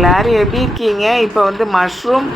எல்லோரும் எப்படி இருக்கீங்க? இப்போ வந்து மஷ்ரூம்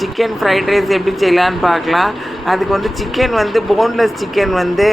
சிக்கன் ஃப்ரைட் ரைஸ் எப்படி செய்யலான்னு பார்க்கலாம். அதுக்கு வந்து சிக்கன் வந்து போன்லெஸ் சிக்கன் வந்து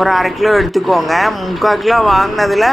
ஒரு அரை கிலோ எடுத்துக்கோங்க. முக்கால் கிலோ வாங்கினதில்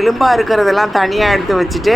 எலும்பாக இருக்கிறதெல்லாம் தனியாக எடுத்து வச்சுட்டு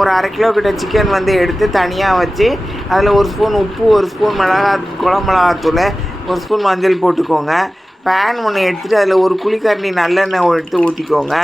ஒரு அரை கிலோ கிட்ட சிக்கன் வந்து எடுத்து தனியாக வச்சு அதில் ஒரு ஸ்பூன் உப்பு ஒரு ஸ்பூன் மிளகா குளமிளகாத்தூள் ஒரு ஸ்பூன் மஞ்சள் போட்டுக்கோங்க. பேன் ஒன்று எடுத்துகிட்டு அதில் ஒரு குழிக்கரண்டி நல்லெண்ணெய் எடுத்து ஊற்றிக்கோங்க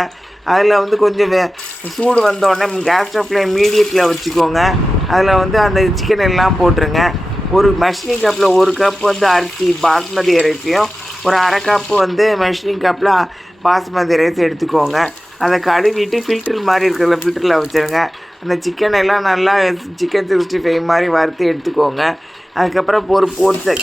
அதில் வந்து கொஞ்சம் வே சூடு வந்தோடனே கேஸ் ஸ்டவ்ல மீடியத்தில் வச்சுக்கோங்க. அதில் வந்து அந்த சிக்கன் எல்லாம் போட்டுருங்க. ஒரு மெஷரிங் கப்பில் ஒரு கப் வந்து அரிசி பாஸ்மதி அரிசியும் ஒரு அரை கப்பு வந்து மெஷரிங் கப்பில் பாஸ்மதி ரைஸ் எடுத்துக்கோங்க. அதை கழுவிட்டு ஃபில்டர் மாதிரி இருக்கிற ஃபில்டரில் வச்சுருங்க. அந்த சிக்கன் எல்லாம் நல்லா சிக்கன் சிக்ஸ்டி ஃபைவ் மாதிரி வறுத்து எடுத்துக்கோங்க. அதுக்கப்புறம் ஒரு ஒரு ச-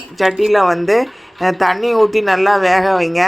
சட்டியில் வந்து தண்ணி ஊற்றி நல்லா வேக வைங்க.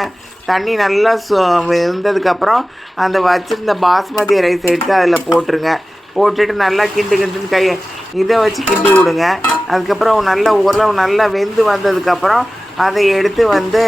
தண்ணி நல்லா சு வெந்ததுக்கப்புறம் அந்த வச்சுருந்த பாஸ்மதி ரைஸ் எடுத்து அதில் போட்டுருங்க. போட்டுட்டு நல்லா கிண்டு கிண்டுன்னு கையை இதை வச்சு கிண்டி விடுங்க. அதுக்கப்புறம் நல்லா ஓரளவு நல்லா வெந்து வந்ததுக்கப்புறம் அதை எடுத்து வந்து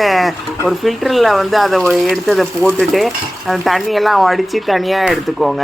ஒரு ஃபில்டரில் வந்து அதை எடுத்து அதை போட்டுட்டு அந்த தண்ணியெல்லாம் வடித்து தனியாக எடுத்துக்கோங்க.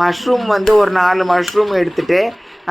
மஷ்ரூம் வந்து ஒரு நாலு மஷ்ரூம் எடுத்துகிட்டு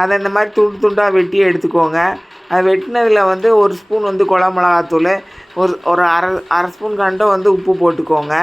அதை இந்த மாதிரி துண்டு துண்டாக வெட்டி எடுத்துக்கோங்க. அது வெட்டினதில் வந்து ஒரு ஸ்பூன் வந்து குழம்பு மிளகாத்தூள் ஒரு ஒரு அரை அரை ஸ்பூன் கண்டம் வந்து உப்பு போட்டுக்கோங்க.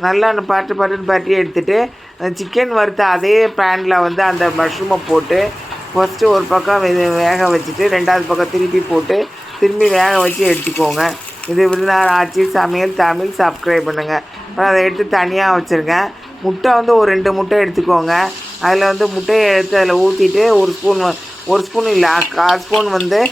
நல்லா அந்த பட்டு பட்டுன்னு பட்டி எடுத்துகிட்டு அந்த சிக்கன் வறுத்த அதே பேனில் வந்து அந்த மஷ்ரூமை போட்டு ஃபஸ்ட்டு ஒரு பக்கம் வே- வேக வச்சுட்டு ரெண்டாவது பக்கம் திருப்பி போட்டு திரும்பி வேக வச்சு எடுத்துக்கோங்க. இது விருதுநகர் ஆட்சி சமையல் தமிழ் சப்ஸ்கிரைப் பண்ணுங்கள் அப்புறம் அதை எடுத்து தனியாக வச்சுருங்க. முட்டை வந்து ஒரு ரெண்டு முட்டை எடுத்துக்கோங்க. அதில் வந்து முட்டையை எடுத்து அதில் ஊற்றிட்டு ஒரு ஸ்பூன் ஒரு ஸ்பூன் இல்லை கால் ஸ்பூன் வந்து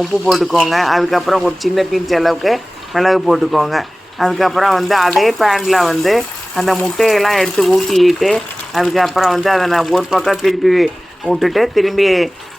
உப்பு போட்டுக்கோங்க. அதுக்கப்புறம் ஒரு சின்ன பிஞ்ச் அளவுக்கு மிளகு போட்டுக்கோங்க. அதுக்கப்புறம் வந்து அதே பேனில் வந்து அந்த முட்டையெல்லாம் எடுத்து ஊற்றிட்டு அதுக்கப்புறம் வந்து அதை நான் ஒரு பக்கம் திருப்பி விட்டுட்டு திரும்பி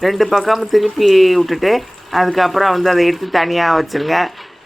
ரெண்டு பக்கமும் திருப்பி விட்டுட்டு அதுக்கப்புறம் வந்து அதை எடுத்து தனியாக வச்சுருங்க.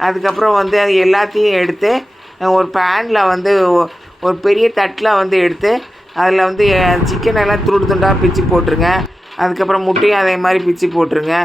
அதுக்கப்புறம் வந்து அது எல்லாத்தையும் எடுத்து ஒரு பேனில் வந்து ஒரு பெரிய தட்டில் வந்து எடுத்து அதில் வந்து சிக்கன் எல்லாம் துண்டு துண்டாக பிச்சு போட்டுருங்க. அதுக்கப்புறம் முட்டையும் அதே மாதிரி பிச்சு போட்டுருங்க.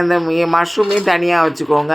அந்த மஷ்ரூமையும் தனியாக வச்சுக்கோங்க.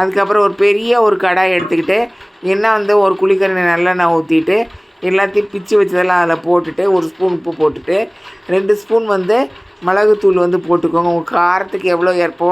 அதுக்கப்புறம் ஒரு பெரிய ஒரு கடாய் எடுத்துக்கிட்டு எண்ணெய் வந்து ஒரு குழிக்கரணை நல்லெண்ணெய் ஊற்றிட்டு எல்லாத்தையும் பிச்சு வச்சதெல்லாம் அதில் போட்டுட்டு ஒரு ஸ்பூன் உப்பு போட்டுட்டு ரெண்டு ஸ்பூன் வந்து மிளகுத்தூள் வந்து போட்டுக்கோங்க. உங்கள் காரத்துக்கு எவ்வளோ ஏற்போ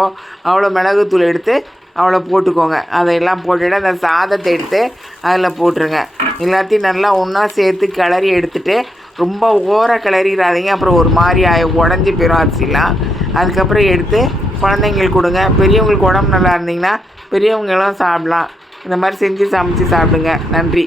அவ்வளோ மிளகுத்தூள் எடுத்து அவ்வளோ போட்டுக்கோங்க. அதையெல்லாம் போட்டுட்டு அந்த சாதத்தை எடுத்து அதில் போட்டுருங்க. எல்லாத்தையும் நல்லா ஒன்றா சேர்த்து கிளறி எடுத்துகிட்டு ரொம்ப ஓர கிளறிடாதீங்க அப்புறம் ஒரு மாதிரி ஆயி உடஞ்சி போயிடும் அரிசிலாம். அதுக்கப்புறம் எடுத்து குழந்தைங்களுக்கு கொடுங்க. பெரியவங்களுக்கு உடம்பு நல்லா இருந்தீங்கன்னா பெரியவங்களும் சாப்பிட்லாம். இந்த மாதிரி செஞ்சு சமைச்சு சாப்பிடுங்க. நன்றி.